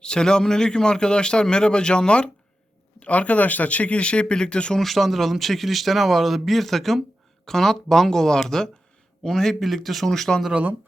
Selamünaleyküm arkadaşlar. Merhaba canlar. Arkadaşlar çekilişi hep birlikte sonuçlandıralım. Çekilişte ne vardı? Bir takım kanat bango vardı. Onu hep birlikte sonuçlandıralım.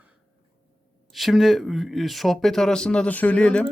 Şimdi e, sohbet arasında da söyleyelim.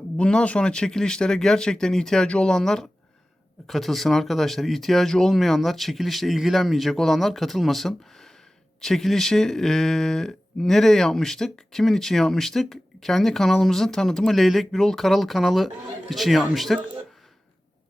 Bundan sonra çekilişlere gerçekten ihtiyacı olanlar katılsın arkadaşlar. İhtiyacı olmayanlar, çekilişle ilgilenmeyecek olanlar katılmasın. Çekilişi e, nereye yapmıştık? Kimin için yapmıştık? Kendi kanalımızın tanıtımı Leylek Birol Karalı kanalı için yapmıştık.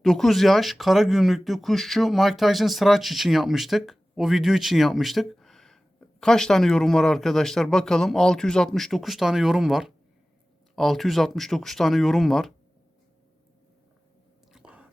9 yaş kara gümrüklü kuşçu Mike Tyson Sıraç için yapmıştık. O video için yapmıştık. Kaç tane yorum var arkadaşlar? Bakalım 669 tane yorum var. 669 tane yorum var.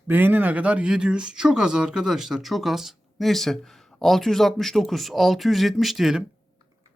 Beğeni ne kadar? 700. Çok az arkadaşlar. Çok az. Neyse. 669. 670 diyelim.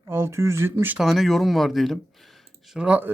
670 tane yorum var diyelim.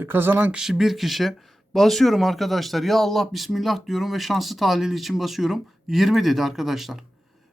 Kazanan kişi bir kişi. Basıyorum arkadaşlar. Ya Allah bismillah diyorum ve şanslı talihli için basıyorum. 20 dedi arkadaşlar.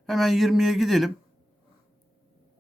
Hemen 20'ye gidelim.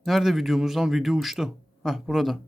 Nerede videomuzdan? Video uçtu. Heh burada.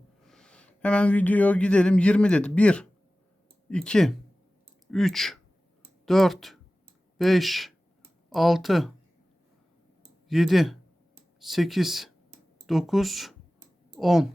Hemen videoya gidelim. 20 dedi. 1 2 3 4 5 6 7 8 9 10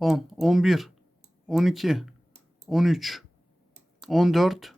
10 11 12 13 14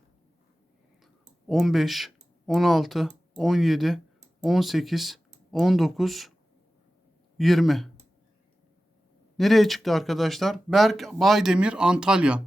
15 16 17 18 19 20 Nereye çıktı arkadaşlar? Berk Baydemir Antalya.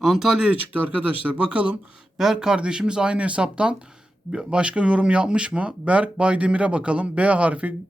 Antalya'ya çıktı arkadaşlar. Bakalım Berk kardeşimiz aynı hesaptan başka yorum yapmış mı? Berk Baydemir'e bakalım. B harfi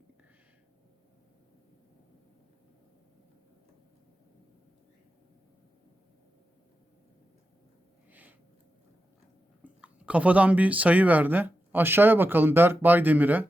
kafadan bir sayı verdi. Aşağıya bakalım Berk Baydemir'e.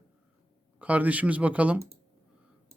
Kardeşimiz bakalım.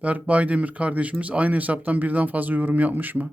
Berk Baydemir kardeşimiz aynı hesaptan birden fazla yorum yapmış mı?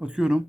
Bakıyorum.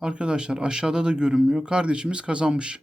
Arkadaşlar aşağıda da görünmüyor. Kardeşimiz kazanmış.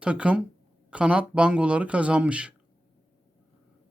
Takım kanat bangoları kazanmış.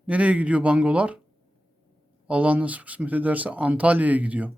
Nereye gidiyor bangolar? Allah nasıl kısmet ederse Antalya'ya gidiyor.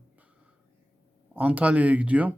Antalya'ya gidiyor.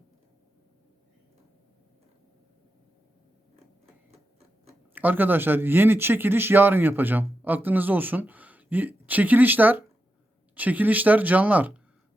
Arkadaşlar yeni çekiliş yarın yapacağım. Aklınızda olsun. Çekilişler çekilişler canlar.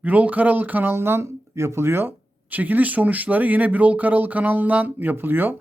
Birol Karalı kanalından yapılıyor. Çekiliş sonuçları yine Birol Karalı kanalından yapılıyor.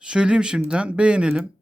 Söyleyeyim şimdiden. Beğenelim.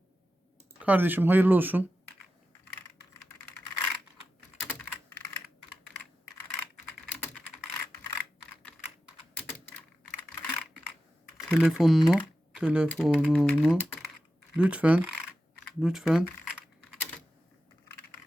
Kardeşim hayırlı olsun. Telefonunu telefonunu lütfen lütfen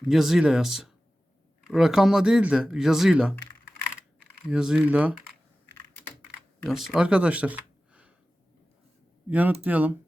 yazıyla yaz. Rakamla değil de yazıyla. Yazıyla yaz. Arkadaşlar yanıtlayalım.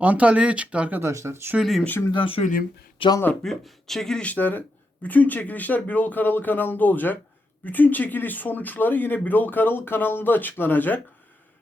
Antalya'ya çıktı arkadaşlar. Söyleyeyim şimdiden söyleyeyim. Canlar bir çekilişler bütün çekilişler Birol Karalı kanalında olacak. Bütün çekiliş sonuçları yine Birol Karalı kanalında açıklanacak.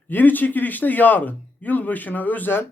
Yeni çekilişte yarın yılbaşına özel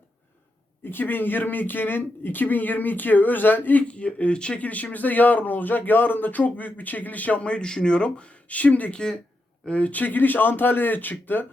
2022'nin 2022'ye özel ilk e, çekilişimiz de yarın olacak. Yarın da çok büyük bir çekiliş yapmayı düşünüyorum. Şimdiki e, çekiliş Antalya'ya çıktı.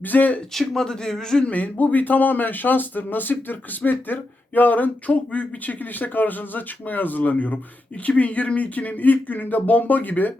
Bize çıkmadı diye üzülmeyin. Bu bir tamamen şanstır, nasiptir, kısmettir. Yarın çok büyük bir çekilişle karşınıza çıkmaya hazırlanıyorum. 2022'nin ilk gününde bomba gibi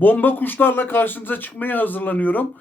bomba kuşlarla karşınıza çıkmaya hazırlanıyorum.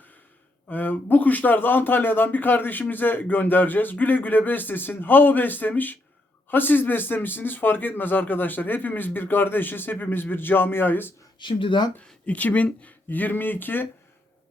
Ee, bu kuşları da Antalya'dan bir kardeşimize göndereceğiz. Güle güle beslesin. Ha o beslemiş, ha siz beslemişsiniz fark etmez arkadaşlar. Hepimiz bir kardeşiz, hepimiz bir camiayız. Şimdiden 2022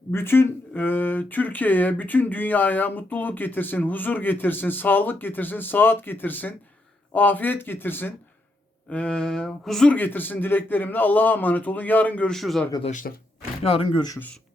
bütün e, Türkiye'ye, bütün dünyaya mutluluk getirsin, huzur getirsin, sağlık getirsin, saat getirsin, afiyet getirsin, e, huzur getirsin dileklerimle. Allah'a emanet olun. Yarın görüşürüz arkadaşlar. Yarın görüşürüz.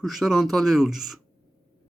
Kuşlar Antalya yolcusu.